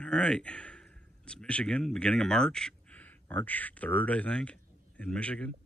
All right. It's Michigan, beginning of March. March 3rd, I think, in Michigan.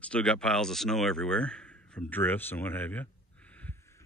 Still got piles of snow everywhere from drifts and what have you.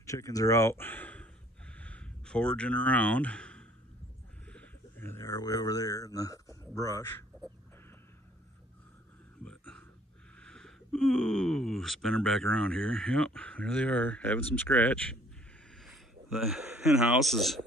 Chickens are out foraging around. There they are way over there in the brush. But, ooh, spinning back around here. Yep, there they are, having some scratch. The hen house is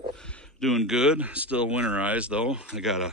doing good. Still winterized though. I got a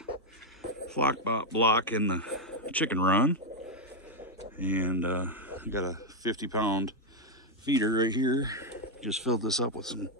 flock block in the chicken run. And uh, I got a 50 pound feeder right here. Just filled this up with some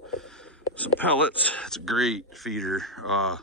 some pellets. It's a great feeder. Uh,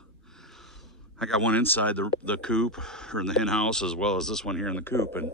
I got one inside the, the coop or in the hen house as well as this one here in the coop and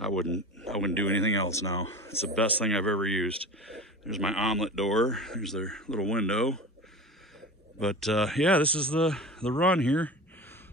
I wouldn't I wouldn't do anything else now. It's the best thing I've ever used. There's my Omlet door. There's their little window. But uh, yeah, this is the, the run here.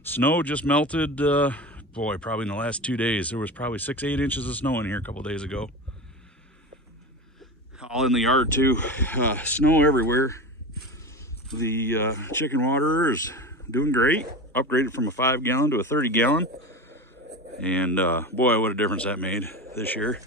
Snow just melted, uh, boy, probably in the last two days. There was probably six, eight inches of snow in here a couple days ago. All in the yard too. Uh, snow everywhere. The uh, chicken water is doing great. Upgraded from a five gallon to a 30 gallon. And uh, boy, what a difference that made this year.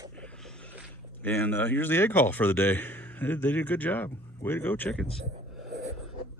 And uh, here's the egg haul for the day. They did a good job. Way to go, chickens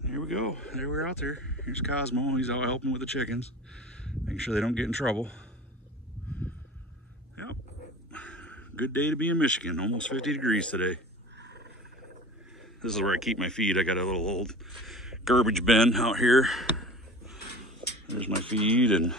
here we go. There we're out there. Here's Cosmo. He's out helping with the chickens. Making sure they don't get in trouble. Yep. Good day to be in Michigan. Almost 50 degrees today. This is where I keep my feed. I got a little old garbage bin out here. There's my feed and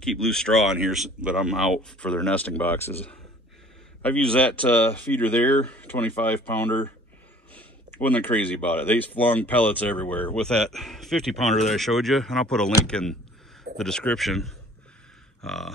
keep loose straw in here, but I'm out for their nesting boxes. I've used that uh, feeder there, 25 pounder wasn't crazy about it. They flung pellets everywhere with that 50 pounder that I showed you, and I'll put a link in the description. Uh,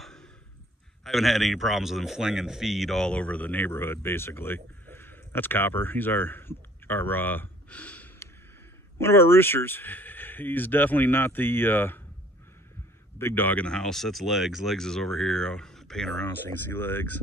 I haven't had any problems with them flinging feed all over the neighborhood, basically. That's Copper. He's our, our uh, one of our roosters. He's definitely not the uh, big dog in the house. That's Legs. Legs is over here. I'll paint around so you can see Legs.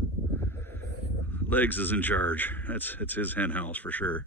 Legs is in charge. That's it's his hen house for sure.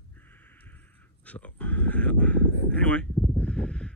So, yeah. anyway,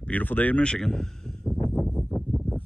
beautiful day in Michigan.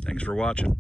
Thanks for watching.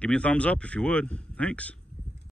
Give me a thumbs up if you would. Thanks.